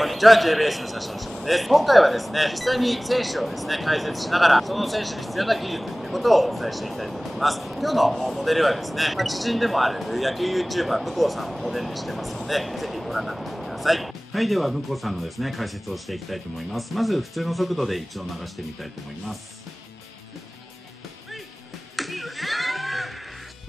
こんにちは JBS の佐藤翔です。今回はですね実際に選手をですね解説しながらその選手に必要な技術ということをお伝えしていきたいと思います。今日のモデルはですね、ま、知人でもある野球 YouTuber 向こうさんをモデルにしてますのでぜひご覧になってみてください。はいでは向こうさんのですね解説をしていきたいと思います。まず普通の速度で一応流してみたいと思います。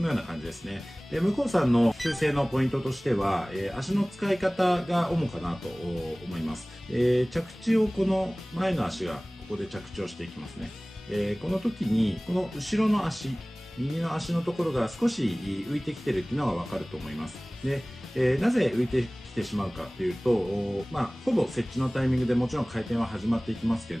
のような感じですね。で向こうさんの修正のポイントとしては、えー、足の使い方が主かなと思います、えー、着地をこの前の足がここで着地をしていきますね、えー、この時にこの後ろの足右の足のところが少し浮いてきてるっていうのが分かると思います。で、えー、なぜ浮いて来てしまうかっていうと、まあ、ほぼ設置のタイミングでもちろん回転は始まっていきますけれ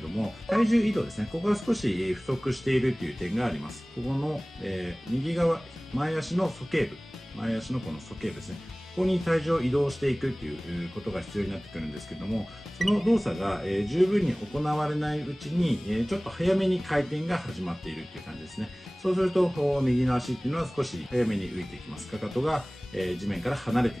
ども体重移動ですね。ここが少し不足しているという点があります。ここの、えー、右側前足の鼠径部。前足のこの鼠径部ですね。ここに体重を移動していくっていうことが必要になってくるんですけどもその動作が、え、十分に行われないうちに、え、ちょっと早めに回転が始まっているっていう感じですね。そうすると右の足っていうのは少し早めに浮いていきます。かかとが、え、地面から離れて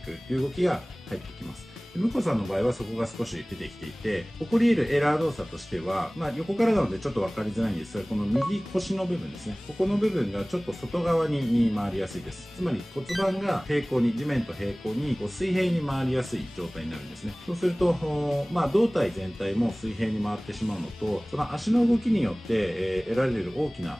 くるっていう動きが入ってきます。向こさんの場合はそこが少し出てきていて起こり得るエラー動作としては、まあ、横からなのでちょっと分かりづらいんですがこの右腰の部分ですね。ここの部分がちょっと外側に回りやすいです。つまり骨盤が平行に地面と平行にこう水平に回りやすい状態になるんですね。そうすると、まあ、胴体全体も水平に回ってしまうのとその足の動きによって、え、得られる大きな、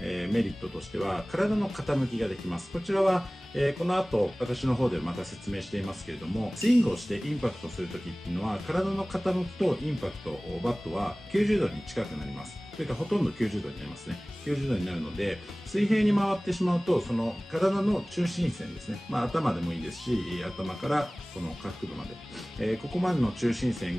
え、メリットとしては体の傾きができます。こちらはえ、この後私の方でまた説明していますけれどもスイングをしてインパクトするときっていうのは体の傾きとインパクトバットは90度に近くなります。というかほとんど90度になりますね。90度になるので水平に回ってしまうとその体の中心線ですね、まあ、頭でもいいですし頭からこの下腹部まで、えー、ここまでの中心線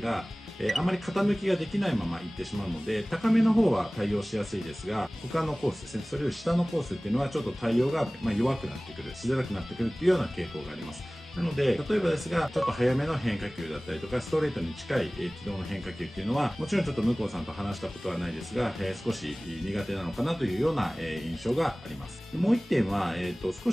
がえー、あまり傾きができないまま行ってしまうので高めの方は対応しやすいですが他のコースですね。それより下のコースっていうのはちょっと対応が、ま弱くなってくるしづらくなってくるっていうような傾向があります。なので、例えばですが、ちょっと早めの変化球だったりとか、ストレートに近い軌道の変化球っていうのは、もちろんちょっと向こうさんと話したことはないですが、え、少し苦手なのかなというような、え、印象があります。もう1点は、えーと、少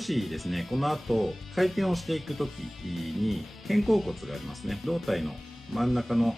しですね、この後、回転をしていくときに、肩甲骨がありますね。胴体の真ん中の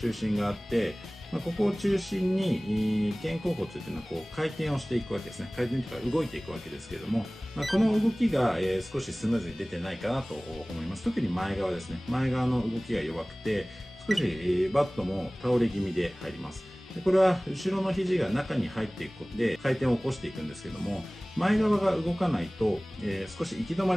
中心があって、まあ、ここを中心に肩甲骨というのはこう回転をしていくわけですね。回転というか動いていくわけですけれども、まあ、この動きが、え、少しスムーズに出てないかなと思います。特に前側ですね。前側の動きが弱くて少し、バットも倒れ気味で入ります。でこれは後ろの肘が中に入っていくことで回転を起こしていくんですけども前側が動かないと、え、少し行き止ま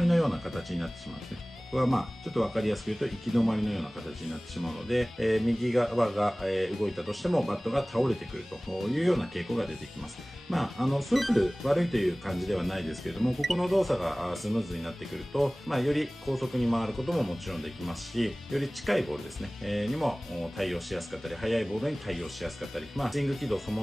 りのような形になってしまうんですね。はまあちょっと分かりやすく言うと行き止まりのような形になってしまうので、えー、右側が、えー、動いたとしてもバットが倒れてくるというような傾向が出てきます。まあ、あのすごく悪いという感じではないですけれどもここの動作がスムーズになってくると、まあ、より高速に回ることももちろんできますしより近いボールですね、えー、にも対応しやすかったり速いボールに対応しやすかったり、まあ、スイング軌道その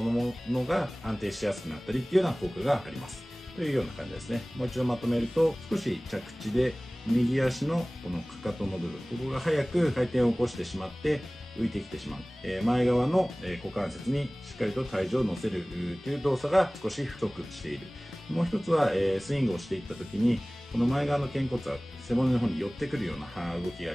ものが安定しやすくなったりっていうような効果があります。というような感じですね。もう一度まとめると少し着地で右足のこのかかとの部分ここが早く回転を起こしてしまって浮いてきてしまう、え前側の、え股関節にしっかりと体重を乗せるという動作が少し不足している。もう一つは、えスイングをしていった時にこの前側の肩骨は背骨の方に寄ってくるような動きがあ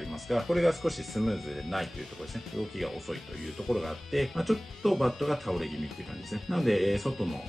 りますが、これが少しスムーズでないというところですね。動きが遅いというところがあって、まあ、ちょっとバットが倒れ気味っていう感じですね。なので、え外の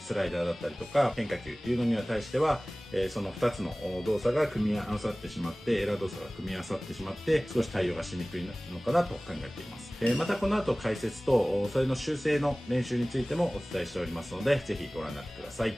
スライダーだったりとか変化球っていうのには対しては、えその2つの動作が組み合わさってしまって、エラー動作が組み合わさってしまって、少し対応がしにくいのかなと考えています。えまたこの後解説と、それの修正の練習についてもお伝えしておりますので、ぜひご覧になってください。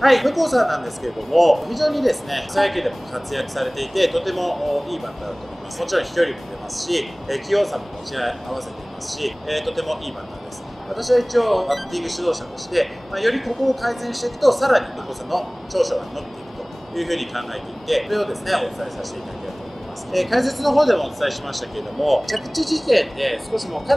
はい、向こうさんなんですけれども、非常にですね、草野球でも活躍されていて、とてもいいバッターだと思います。もちろん飛距離も出ますし、え器用さも持ち合わせていますし、えとてもいいバッターです。私は一応、バッティング指導者として、まあ、よりここを改善していくと、さらに向こうさんの長所が伸びていくというふうに考えていて、それをですね、お伝えさせていただければと思います。え、解説の方でもお伝えしましたけれども、着地時点で少しもうか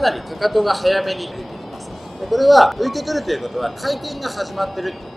なりかかとが早めに浮いてきます。でこれは浮いてくるということは回転が始まってるっていう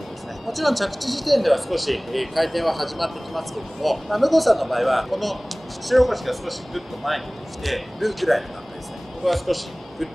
もちろん着地時点では少し、え回転は始まってきますけれども、まあ、向さんの場合はこの後ろ腰が少しグッと前に出てきてるぐらいの段階ですねここは少しグッと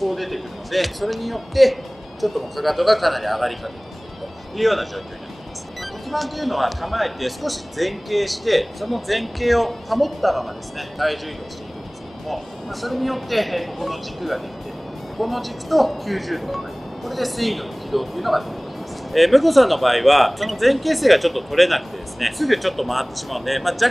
こう出てくるのでそれによってちょっともかかとがかなり上がりかけてきているというような状況になっています骨盤というのは構えて少し前傾してその前傾を保ったままですね体重移動していくんですけども、まあ、それによって、ここの軸ができてここの軸と90度のこれでスイングの軌道っていうのが出てきますえー、ムコさんの場合はその前傾姿勢がちょっと取れなくてですねすぐちょっと回ってしまうので、まあ、若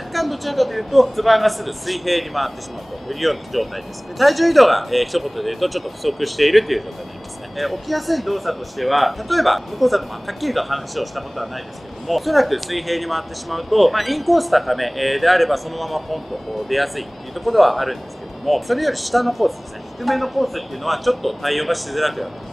干どちらかというと骨盤がすぐ水平に回ってしまうというような状態です。で体重移動が、えー、一言で言うとちょっと不足しているという状態になりますね、えー、起きやすい動作としては例えば向こうさんとまあはっきりと話をしたことはないですけどもおそらく水平に回ってしまうと、まあ、インコース高め、えであればそのままポンとこう出やすいっていうところはあるんですけどもそれより下のコースですね。低めのコースっていうのはちょっと対応がしづらくなってきます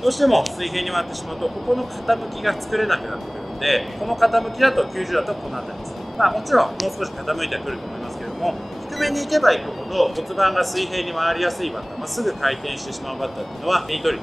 どうしても水平に回ってしまうとここの傾きが作れなくなってくるのでこの傾きだと90だとこの辺りです。まあもちろんもう少し傾いてはくると思いますけれども低めに行けば行くほど骨盤が水平に回りやすいバッター、まあ、すぐ回転してしまうバッターっていうのはミート率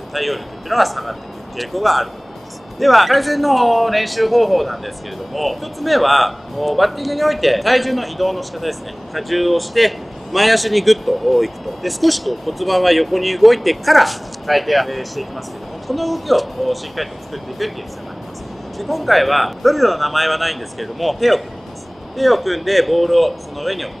対応力っていうのが下がってくる傾向があると思います。では改善の練習方法なんですけれども1つ目はバッティングにおいて体重の移動の仕方ですね。荷重をして前足にグッといくと。で少しこう骨盤は横に動いてから回転していきますけどもこの動きをしっかりと作っていくっていう必要があります。で今回はドリルの名前はないんですけれども手を組みます。手を組んでボールをその上に置き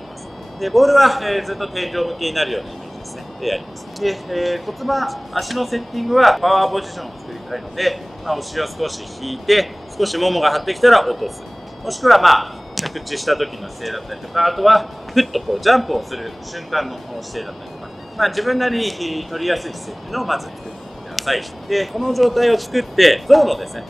ます。でボールは、えー、ずっと天井向きになるようなイメージですね。でやります。で、えー、骨盤足のセッティングはパワーポジションを作りたいので、まあ、お尻を少し引いて少しももが張ってきたら落とす。もしくはまあ着地した時の姿勢だったりとかあとはふっとこうジャンプをする瞬間の姿勢だったりとか、まあ、自分なりに取りやすい姿勢っていうのをまず作ってください。でこの状態を作って象のですね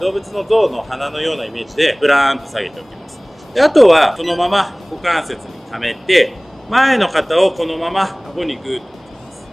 動物の象の鼻のようなイメージでブラーンと下げておきます。であとはそのまま股関節に溜めて前の肩をこのまま顎にグーッときます。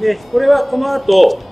でこれはこの後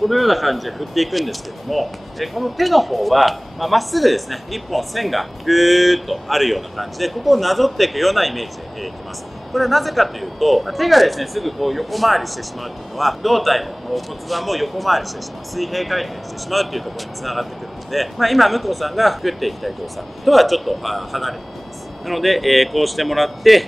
このような感じで振っていくんですけども、えこの手の方はまあ、っすぐですね1本線がぐーっとあるような感じでここをなぞっていくようなイメージでいきます。これはなぜかというと手がですねすぐこう横回りしてしまうというのは胴体も骨盤も横回りしてしまう水平回転してしまうというところにつながってくるので、まあ、今向こうさんが作っていきたい動作とはちょっと離れています。なので、え、こうしてもらって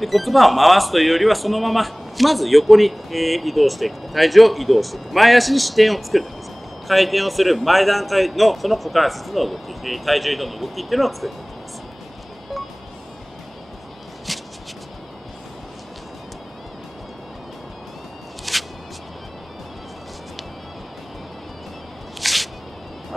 で骨盤を回すというよりはそのまままず横に、移動していく体重を移動していく。前足に視点を作るんです。回転をする前段階のその股関節の動き、体重移動の動きっていうのを作っていきます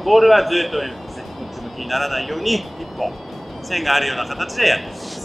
ボールはずっと上ですね向きにならないように1本線があるような形でやっていきます。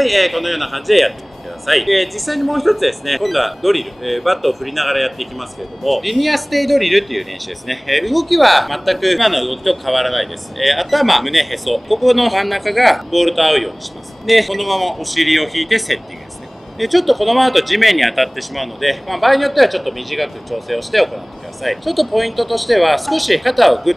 はい、えー、このような感じでやってみてください。で、実際にもう一つですね、今度はドリル、えー、バットを振りながらやっていきますけれども、リニアステイドリルっていう練習ですね。えー、動きは全く今の動きと変わらないです。え、頭、胸、へそ、ここの真ん中がボールと合うようにします。で、このままお尻を引いてセッティングですね。でちょっとこのままだと地面に当たってしまうので、まあ、場合によってはちょっと短く調整をして行ってください。ちょっとポイントとしては、少し肩をぐっ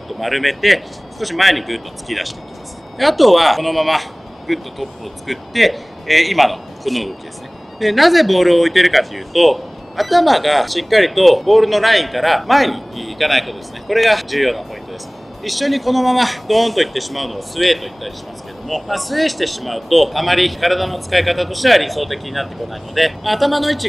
と丸めて、少し前にぐっと突き出していきます。であとは、このままぐっとトップを作って、え今のこの動きですね。でなぜボールを置いてるかというと頭がしっかりとボールのラインから前に行かないことですね。これが重要なポイントです。一緒にこのままドーンといってしまうのをスウェーと言ったりしますけども、まあ、スウェーしてしまうとあまり体の使い方としては理想的になってこないので、まあ、頭の位置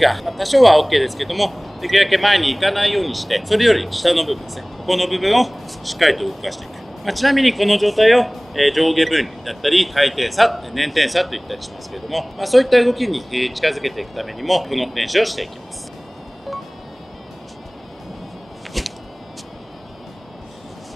が多少は OK ですけどもできるだけ前に行かないようにしてそれより下の部分ですね。ここの部分をしっかりと動かしていく。まあ、ちなみにこの状態を、え上下分離だったり回転差粘点差と言ったりしますけれども、まあ、そういった動きに近づけていくためにもこの練習をしていきます。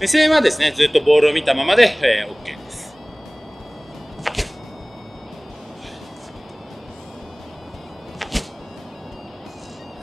目線はですねずっとボールを見たままで、え OK です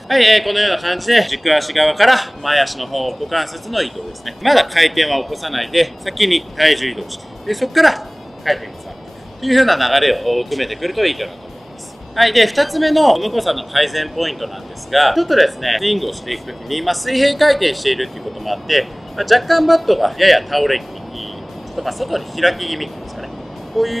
はい、えー、このような感じで軸足側から前足の方股関節の移動ですねまだ回転は起こさないで先に体重移動してでそこから回転をさというような流れを組めてくるといいかなと思いますはい。で、2つ目の向こうさんの改善ポイントなんですが、ちょっとですね、スイングをしていくときに、まあ、水平回転しているということもあって、まあ、若干バットがやや倒れ気味、ちょっとまあ外に開き気味っていうんですかね、こういう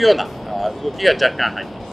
ような動きが若干入っています。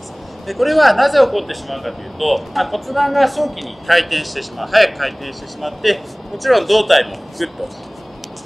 でこれはなぜ起こってしまうかというと、まあ、骨盤が早期に回転してしまう。早く回転してしまってもちろん胴体もグッと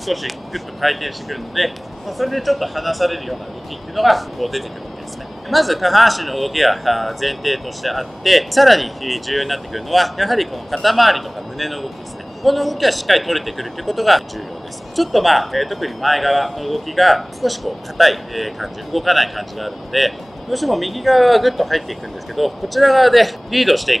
少しグッと回転してくるので、まあ、それでちょっと離されるような動きっていうのがこう出てくるわけですね。まず下半身の動きが前提としてあってさらに重要になってくるのはやはりこの肩周りとか胸の動きですね。この動きはしっかり取れてくるということが重要です。ちょっとまあ、え、特に前側の動きが少しこう硬い、え感じ動かない感じがあるのでどうしても右側がぐっと入っていくんですけど、こちら側でリードしてい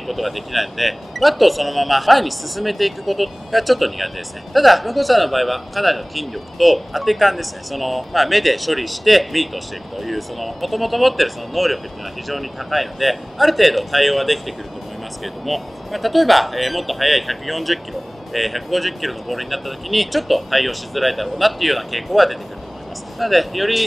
くことができないので、バットをそのまま前に進めていくことがちょっと苦手ですね。ただ、向こうさんの場合はかなりの筋力と当て感ですね。その、まあ、目で処理してミートしていくという、その、もともと持ってるその能力っていうのは非常に高いので、ある程度対応はできてくると思いますけれども、まあ、例えば、えー、もっと速い140キロ、えー、150キロのボールになった時に、ちょっと対応しづらいだろうなっていうような傾向は出てくるます。なのでより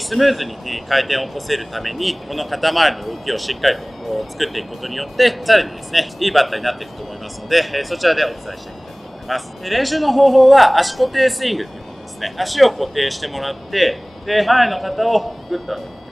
スムーズに回転を起こせるためにこの肩周りの動きをしっかりと作っていくことによってさらにですねいいバッターになっていくと思いますのでそちらでお伝えしていきたいと思います。練習の方法は足固定スイングというものですね。足を固定してもらってで前の肩をグッと上げていき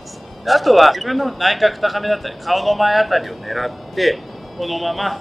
ます。あとは自分の内角高めだったり顔の前あたりを狙ってこのまま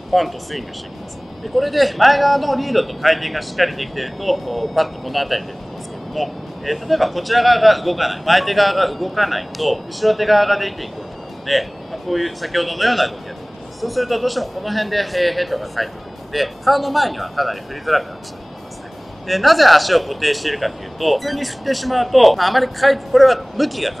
パンとスイングしていきます。でこれで前側のリードと回転がしっかりできているとパッとこの辺りに出てきますけども、えー、例えばこちら側が動かない前手側が動かないと後ろ手側が出ていくわけなので、まあ、こういう先ほどのような動きが出てきます。そうするとどうしてもこの辺でヘッドが返ってくるので顔の前にはかなり振りづらくなってしまいますね。でなぜ足を固定しているかというと普通に振ってしまうと、まあ、あまり回これは向きが変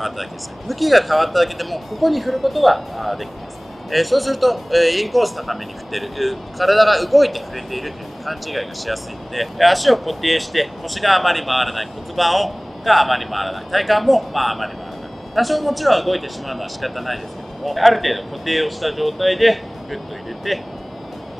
わっただけですね。向きが変わっただけでもここに振ることはできます。えー、そうすると、えー、インコース高めに振ってる体が動いて触れているという勘違いがしやすいので足を固定して腰があまり回らない骨盤をがあまり回らない。体幹も、まあ、あまり回らない。多少もちろん動いてしまうのは仕方ないですけどもある程度固定をした状態でグッと入れて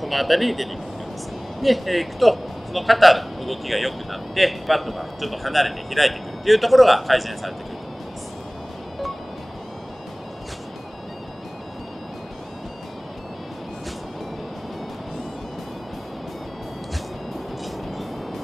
この辺りに出ていくんですで、えー、いくとその肩の動きが良くなってバットがちょっと離れて開いてくるというところが改善されてくる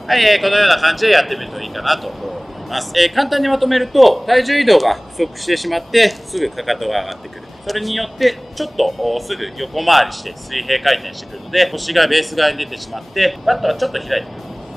はい、このような感じでやってみるといいかなと思います。えー、簡単にまとめると、体重移動が不足してしまって、すぐかかとが上がってくる。それによって、ちょっとすぐ横回りして水平回転してくるので、腰がベース側に出てしまって、バットはちょっと開いてくる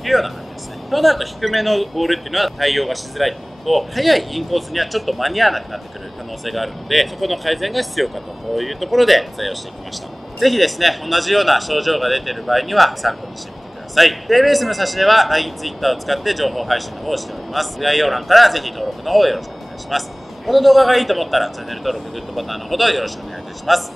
というような感じですね。そうなると低めのボールっていうのは対応がしづらいというのと、速いインコースにはちょっと間に合わなくなってくる可能性があるので、そこの改善が必要かというところで採用していきました。ぜひですね、同じような症状が出ている場合には参考にしてみてださい。デイベース武蔵では LINE、Twitter を使って情報配信の方をしております。概要欄からぜひ登録の方よろしくお願いします。この動画がいいと思ったらチャンネル登録、グッドボタンのほどよろしくお願いいたします。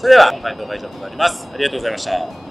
それでは今回の動画は以上となります。ありがとうございました。